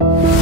you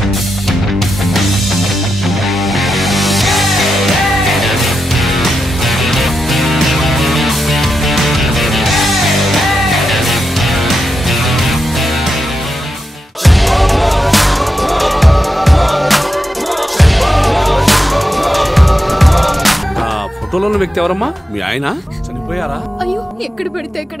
ఫోటోలో ఉన్న వ్యక్తి ఎవరమ్మా? మీ ఆయన? చనిపోయారా? అయ్యో ఎక్కడ పడితే అక్కడ.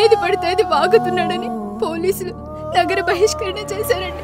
ఏది పడితే అది వాగుతున్నాడని పోలీసులు నగర బహిష్కరణ చేశారండి.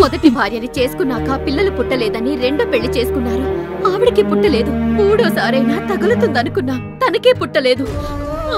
మొదటి భార్యని చేసుకున్నాక పిల్లలు పుట్టలేదని రెండో పెళ్ళి చేసుకున్నారు. ఆవిడకి పుట్టలేదు. మూడోసారైనా తగులుతుందనుకున్నా తనకే పుట్టలేదు.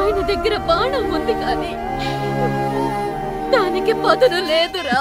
ఆయన దగ్గర బాణం ఉంది కానీ దానికి పదును లేదురా.